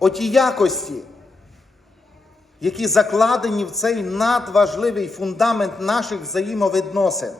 оті якості, які закладені в цей надважливий фундамент наших взаємовідносин.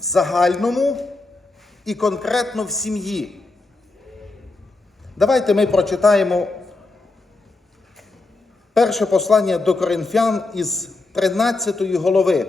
В загальному і конкретно в сім'ї. Давайте ми прочитаємо перше послання до Коринфян із 13 голови.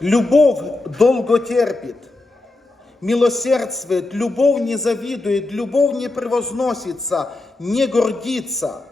Любовь долго терпит, милосердствует, любовь не завидует, любовь не превозносится, не гордится,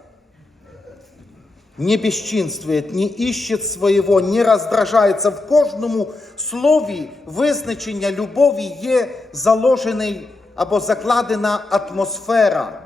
не безчинствует, не ищет своєго, не раздражається. В кожному слові визначення любові є заложений або закладена атмосфера.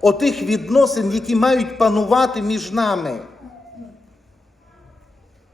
Отих відносин, які мають панувати між нами.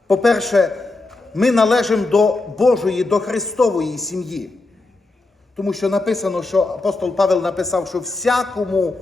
По-перше, ми належимо до Божої, до Христової сім'ї. Тому що написано, що апостол Павел написав, що всякому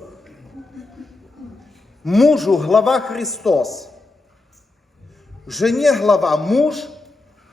мужу глава Христос. Жені глава муж,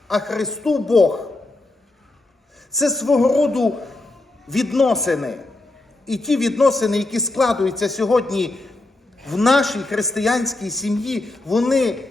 а Христу Бог. Це свого роду відносини. І ті відносини, які складуються сьогодні в нашій християнській сім'ї, вони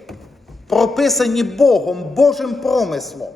прописані Богом, Божим промислом.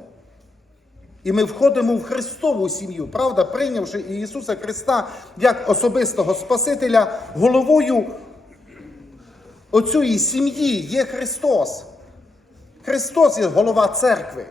І ми входимо в Христову сім'ю, правда, прийнявши Ісуса Христа як особистого Спасителя, головою оцієї сім'ї є Христос. Христос є голова церкви.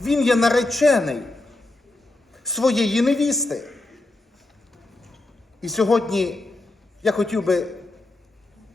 Він є наречений своєї невісти. І сьогодні я хотів би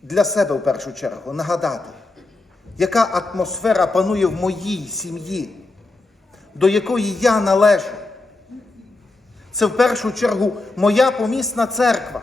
для себе в першу чергу нагадати, яка атмосфера панує в моїй сім'ї, до якої я належу. Це в першу чергу моя помісна церква,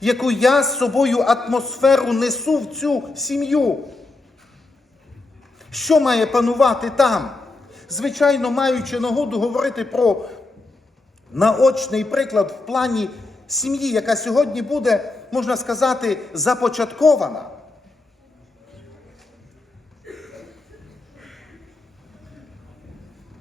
яку я з собою атмосферу несу в цю сім'ю. Що має панувати там? Звичайно, маючи нагоду говорити про наочний приклад в плані сім'ї, яка сьогодні буде, можна сказати, започаткована.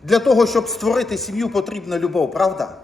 Для того, щоб створити сім'ю, потрібна любов, правда?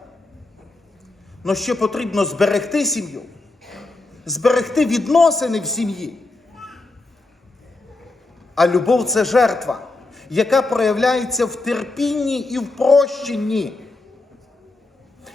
Но ще потрібно зберегти сім'ю, зберегти відносини в сім'ї. А любов це жертва, яка проявляється в терпінні і в прощенні.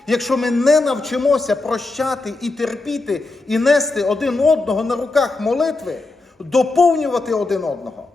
Якщо ми не навчимося прощати і терпіти, і нести один одного на руках молитви, доповнювати один одного,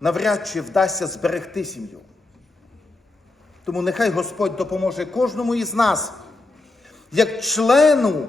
навряд чи вдасться зберегти сім'ю. Тому нехай Господь допоможе кожному із нас, як члену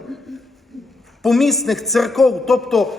помісних церков, тобто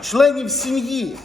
членів сім'ї,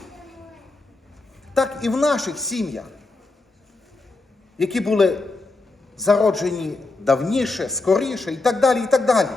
так і в наших сім'ях, які були зароджені давніше, скоріше і так далі, і так далі.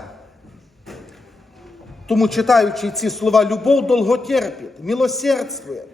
Тому, читаючи ці слова, любов долготерпит, милосердствует,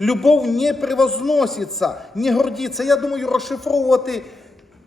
любов не превозноситься, не гордиться. Я думаю, розшифровувати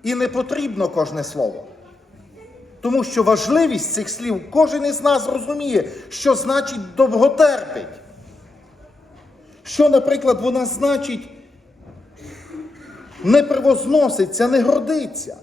і не потрібно кожне слово. Тому що важливість цих слів кожен із нас розуміє, що значить довготерпить. Що, наприклад, вона значить не превозноситься, не гордиться.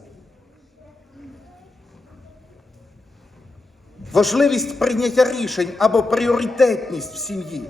Важливість прийняття рішень або пріоритетність в сім'ї.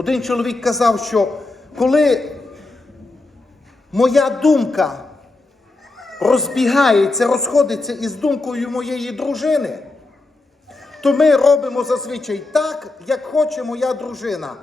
Один чоловік казав, що коли моя думка розбігається, розходиться із думкою моєї дружини, то ми робимо зазвичай так, як хоче моя дружина.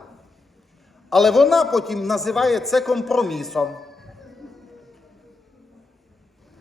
Але вона потім називає це компромісом.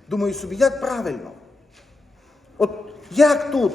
Думаю собі, як правильно? От як тут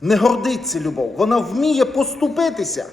не гордиться любов? Вона вміє поступитися.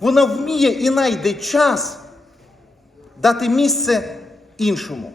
Вона вміє і найде час дати місце іншому.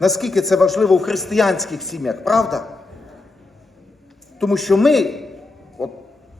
Наскільки це важливо в християнських сім'ях, правда? Тому що ми, от,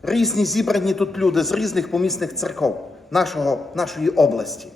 різні зібрані тут люди з різних помісних церков нашого, нашої області.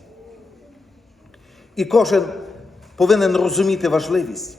І кожен повинен розуміти важливість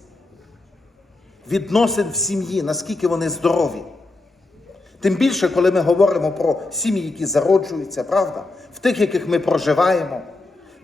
відносин в сім'ї, наскільки вони здорові, Тим більше, коли ми говоримо про сім'ї, які зароджуються, правда, в тих, яких ми проживаємо,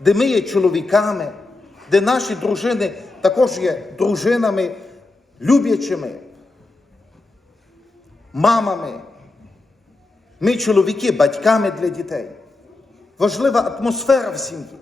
де ми є чоловіками, де наші дружини також є дружинами, люблячими, мамами. Ми, чоловіки, батьками для дітей. Важлива атмосфера в сім'ї.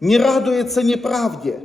Не радуется неправде,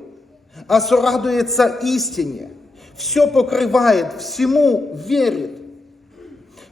а сорадуется истине. Все покрывает, всему верит,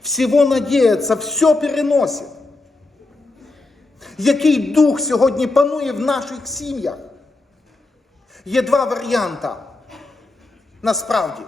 всего надеется, все переносит. Який дух сьогодні панує в наших сім'ях? Є два варіанти. Насправді.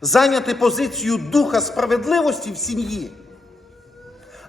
Зайняти позицію духа справедливості в сім'ї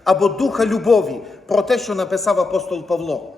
або духа любові про те, що написав апостол Павло.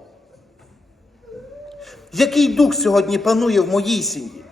Який дух сьогодні панує в моїй сім'ї?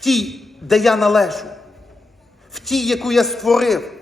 Тій, де я належу, в тій, яку я створив,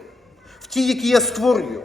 в тій, які я створюю.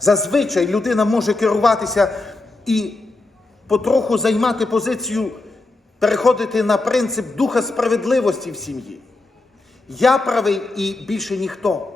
Зазвичай людина може керуватися і потроху займати позицію, переходити на принцип духа справедливості в сім'ї. Я правий і більше ніхто.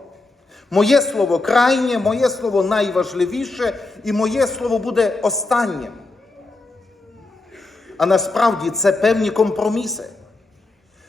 Моє слово крайнє, моє слово найважливіше, і моє слово буде останнім. А насправді це певні компроміси,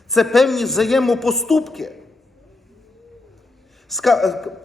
це певні взаємопоступки.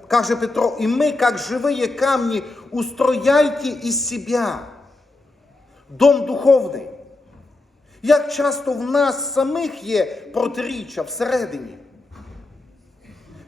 Каже Петро, і ми, як живі камні, устрояйте із себя дом духовний. Як часто в нас самих є протиріччя всередині?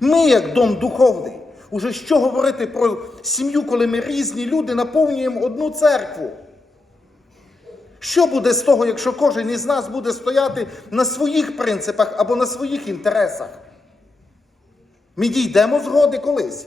Ми, як дом духовний, уже що говорити про сім'ю, коли ми різні люди наповнюємо одну церкву? Що буде з того, якщо кожен із нас буде стояти на своїх принципах або на своїх інтересах? Ми дійдемо згоди колись.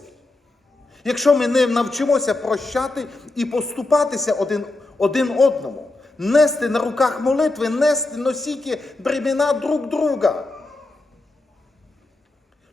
Якщо ми не навчимося прощати і поступатися один, один одному, нести на руках молитви, нести носіки бремена друг друга.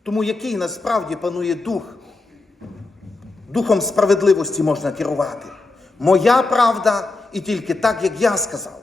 Тому який насправді панує дух? Духом справедливості можна керувати. Моя правда і тільки так, як я сказав.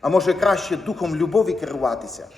А може краще духом любові керуватися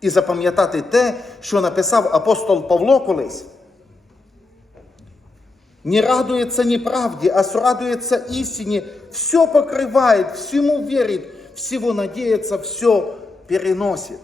і запам'ятати те, що написав апостол Павло колись. Не радуется неправде, а сорадуется истине, все покрывает, всему верит, всего надеется, все переносить.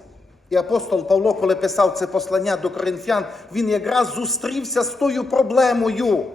І апостол Павло, коли писав це послання до коринфян, він якраз зустрівся з тою проблемою,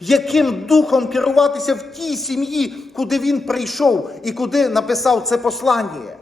яким духом керуватися в тій сім'ї, куди він прийшов і куди написав це послання.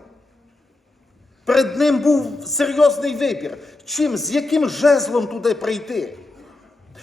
Перед ним був серйозний вибір, чим, з яким жезлом туди прийти.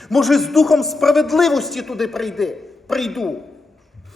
Може, з духом справедливості туди прийди, прийду.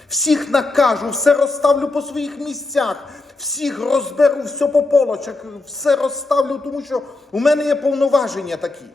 Всіх накажу, все розставлю по своїх місцях, всіх розберу, все по полочах, все розставлю, тому що у мене є повноваження такі.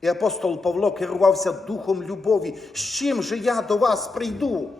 І апостол Павло керувався духом любові. З чим же я до вас прийду?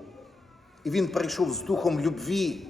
І він прийшов з духом любві,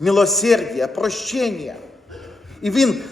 милосердя, прощення. І він,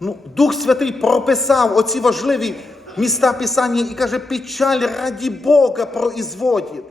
ну, Дух Святий прописав оці важливі міста Писання і каже, печаль раді Бога производить.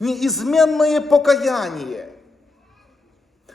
Неізменне покаяння.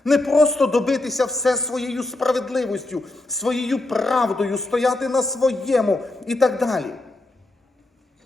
Не просто добитися все своєю справедливістю, своєю правдою, стояти на своєму і так далі.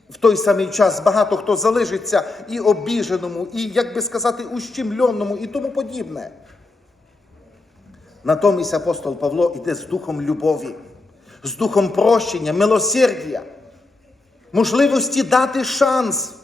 В той самий час багато хто залишиться і обіженому, і, як би сказати, ущемленому, і тому подібне. Натомість апостол Павло йде з духом любові, з духом прощення, милосердя, можливості дати шанс.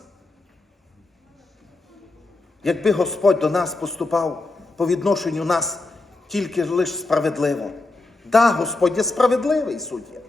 Якби Господь до нас поступав по відношенню нас тільки лише справедливо. Да, Господь є справедливий суддя.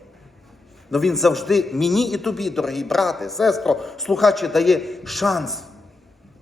Але Він завжди мені і тобі, дорогі брати, сестро, слухачі, дає шанс.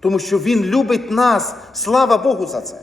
Тому що Він любить нас. Слава Богу за це.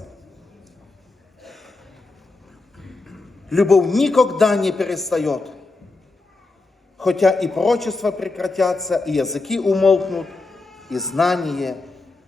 Любовь никогда не перестает. Хотя и пророчества прекратятся, и языки умолкнут, и знание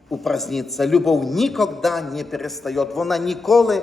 упразднится. Любов никогда не перестает. Вона ніколи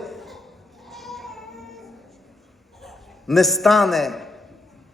не стане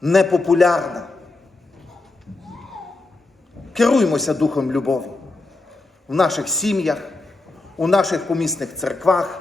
непопулярна. Керуймося духом любові в наших сім'ях, у наших помісних церквах.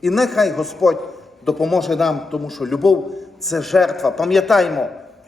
І нехай Господь допоможе нам, тому що любов це жертва. Пам'ятаймо,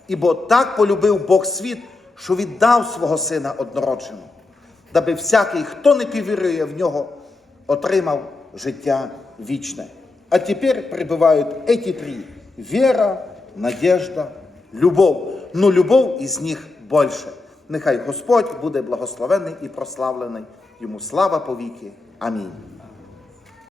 ібо так полюбив Бог світ, що віддав свого сина однородженого, даби всякий, хто не повірує в нього, отримав життя вічне. А тепер прибувають эти три – віра, надежда, любов. Ну, любов із них більше. Нехай Господь буде благословений і прославлений. Йому слава повіки. Амінь.